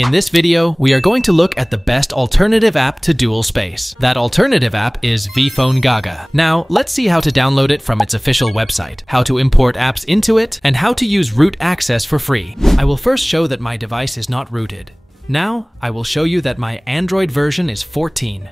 In this video, we are going to look at the best alternative app to Dual Space. That alternative app is vPhone Gaga. Now, let's see how to download it from its official website, how to import apps into it, and how to use root access for free. I will first show that my device is not rooted. Now, I will show you that my Android version is 14.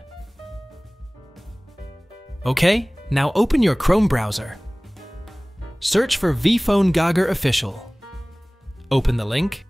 Okay, now open your Chrome browser. Search for vPhone Gaga Official. Open the link.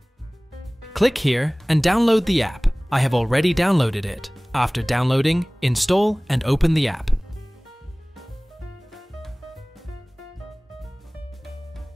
Click here and download the app. I have already downloaded it. After downloading, install and open the app.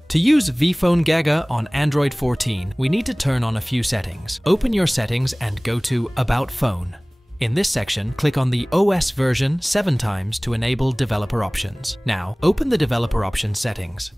To use vPhone Gaga on Android 14, we need to turn on a few settings. Open your settings and go to About Phone. In this section, click on the OS version seven times to enable developer options. Now, open the developer options settings.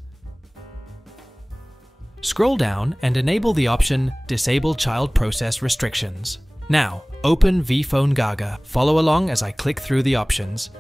Scroll down and enable the option Disable Child Process Restrictions. Now, open vPhone Gaga. Follow along as I click through the options.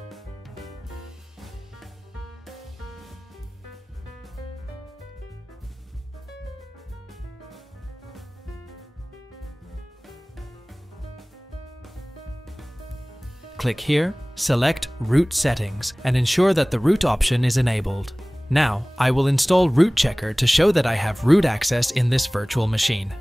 Click here, select Root Settings, and ensure that the root option is enabled. Now, I will install Root Checker to show that I have root access in this virtual machine.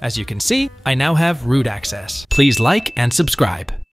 As you can see, I now have root access. Please like and subscribe.